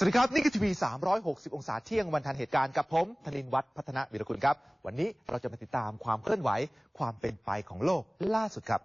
สวัสดีครับ นี่คือทีวี 360 องศาเที่ยงวันทันเหตุการณ์กับผมธนินวัฒน์พัฒนาวิรคุณครับ วันนี้เราจะมาติดตามความเคลื่อนไหว ความเป็นไปของโลกล่าสุดครับ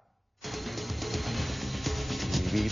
วี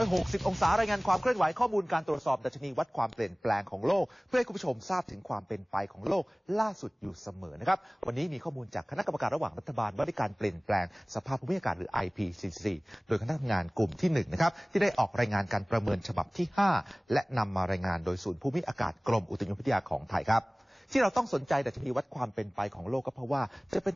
360 องศารายงานความเคลื่อนไหวข้อมูลการตรวจสอบดัชนีวัดความเปลี่ยนแปลงของโลก เพื่อให้คุณผู้ชมทราบถึงความเป็นไปของโลกล่าสุดอยู่เสมอนะครับ วันนี้มีข้อมูลจากคณะกรรมการระหว่างรัฐบาลว่าด้วยการเปลี่ยนแปลงสภาพภูมิอากาศหรือ IPCC โดยคณะทำงานกลุ่มที่หนึ่งนะครับที่ได้ออกรายงานการประเมินฉบับที่ 5 และนำมารายงานโดยศูนย์ภูมิอากาศกรมอุตุนิยมวิทยาของไทยครับ ที่เราต้องสนใจดัชนีวัดความเป็นไปของโลกก็เพราะว่า จะเป็น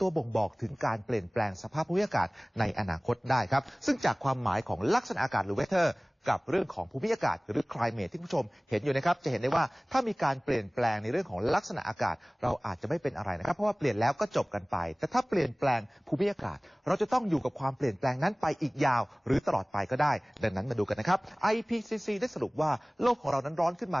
ตัวบ่งบอกถึงการเปลี่ยนแปลงสภาพภูมิอากาศในอนาคตได้ครับ ซึ่งจากความหมายของลักษณะอากาศหรือ weather กับเรื่องของภูมิอากาศหรือ climate ที่ผู้ชมเห็นอยู่นะครับ จะเห็นได้ว่าถ้ามีการเปลี่ยนแปลงในเรื่องของลักษณะอากาศ เราอาจจะไม่เป็นอะไรนะครับ เพราะว่าเปลี่ยนแล้วก็จบกันไป แต่ถ้าเปลี่ยนแปลงภูมิอากาศ เราจะต้องอยู่กับความเปลี่ยนแปลงนั้นไปอีกยาว หรือตลอดไปก็ได้ ดังนั้นมาดูกันนะครับ IPCC ได้สรุปว่าโลกของเรานั้นร้อนขึ้นมา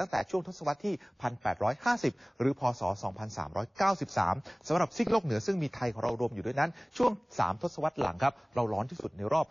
ตั้งแต่ช่วงทศวรรษที่ 1850 หรือ พศ 2393สำหรับซีกโลกเหนือซึ่งมีไทยของเรารวมอยู่ด้วยนั้น ช่วง 3 ทศวรรษหลังครับเราร้อนที่สุดในรอบ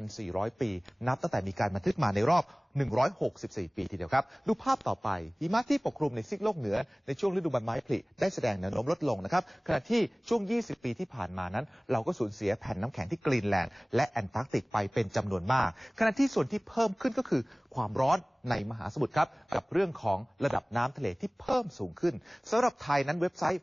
1,400 ปี นับตั้งแต่มีการบันทึกมาในรอบ 164 ปีทีเดียวครับ ดูภาพต่อไปหิมะที่ปกคลุมในซีกโลกเหนือในช่วงฤดูใบไม้ผลิได้แสดงแนวโน้มลดลงนะครับ ขณะที่ช่วง 20 ปีที่ผ่านมานั้น เราก็สูญเสียแผ่นน้ำแข็งที่กรีนแลนด์และแอนตาร์กติกไปเป็นจำนวนมาก ขณะที่ส่วนที่เพิ่มขึ้นก็คือความร้อนในมหาสมุทรครับ กับเรื่องของระดับน้ำทะเลที่เพิ่มสูงขึ้นสำหรับไทยนั้นเว็บไซต์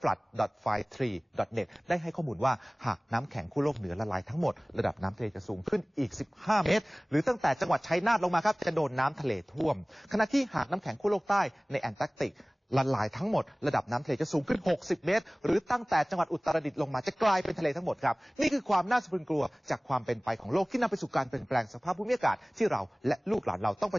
flood.fi3.net ได้ให้ข้อมูลว่าหากน้ำแข็งขั้วโลกเหนือละลายทั้งหมด ระดับน้ำทะเลจะสูงขึ้นอีก 15 เมตร หรือตั้งแต่จังหวัดชัยนาทลงมาครับจะโดนน้ำทะเลท่วม ขณะที่หากน้ำแข็งขั้วโลกใต้ในแอนตาร์กติกละลายทั้งหมดระดับน้ำทะเลจะสูงขึ้น 60 เมตร หรือตั้งแต่จังหวัดอุตรดิตถ์ลงมาจะกลายเป็นทะเลทั้งหมดครับ นี่คือความน่าสะพรึงกลัวจากความเป็นไปของโลกที่นำไปสู่การเปลี่ยนแปลงสภาพภูมิอากาศที่เราและลูกหลานเราต้องเผ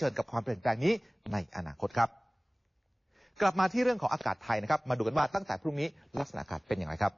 ชิญกับความเปลี่ยนแปลงนี้ในอนาคตครับ กลับมาที่เรื่องของอากาศไทยนะครับ มาดูกันว่าตั้งแต่พรุ่งนี้ลักษณะอากาศเป็นอย่างไรครับ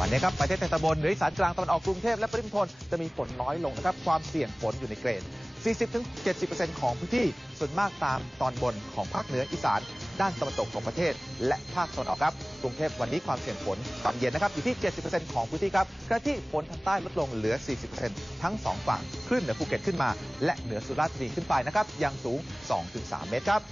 วันนี้ครับประเทศไทยตะบนเหนืออีสานกลางตะวันออกกรุงเทพและปริมณฑลจะมีฝนน้อยลงนะครับความเสี่ยงฝนอยู่ในเกรด 40-70%ของพื้นที่ส่วนมากตามตอนบนของภาคเหนืออีสาน ด้านตะวันตกของประเทศ และภาคตะวันออกครับ กรุงเทพวันนี้ความเสี่ยงฝนตอนเย็นนะครับอยู่ที่ 70%ของพื้นที่ครับขณะที่ฝนทางใต้ลดลงเหลือ 40%ทั้งสองฝั่งคลื่นเหนือภูเก็ตขึ้นมา และเหนือสุราษฎร์ธานีขึ้นไปนะครับยังสูง 2-3 เมตรครับ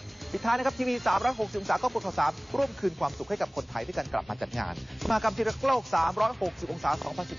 ปิดท้ายนะครับทีวี360องศาก็ปดข่าวสามร่วมคืนความสุขให้กับคนไทยด้วยการกลับมาจัดงานมหากรรมที่รักโลก 360 องศา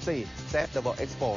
2014 Save the World Expo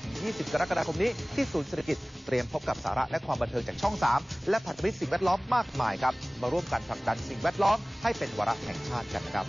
18-20 กรกฎาคมนี้ที่ศูนย์เศรษฐกิจเตรียมพบกับสาระและความบันเทิงจากช่อง 3 และพันธมิตรสิ่งแวดล้อมมากมายครับมาร่วมกันผลักดันสิ่งแวดล้อมให้เป็นวาระแห่งชาติกันนะครับ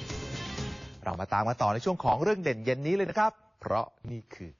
เรามาตามมาต่อในช่วงของเรื่องเด่นเย็นนี้เลยนะครับ เพราะนี่คือ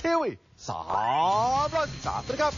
ทีวี313สวัสดีครับ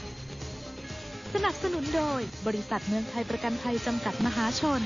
นับสนุนโดย บริษัทเมืองไทยประกันภัยจำกัดมหาชน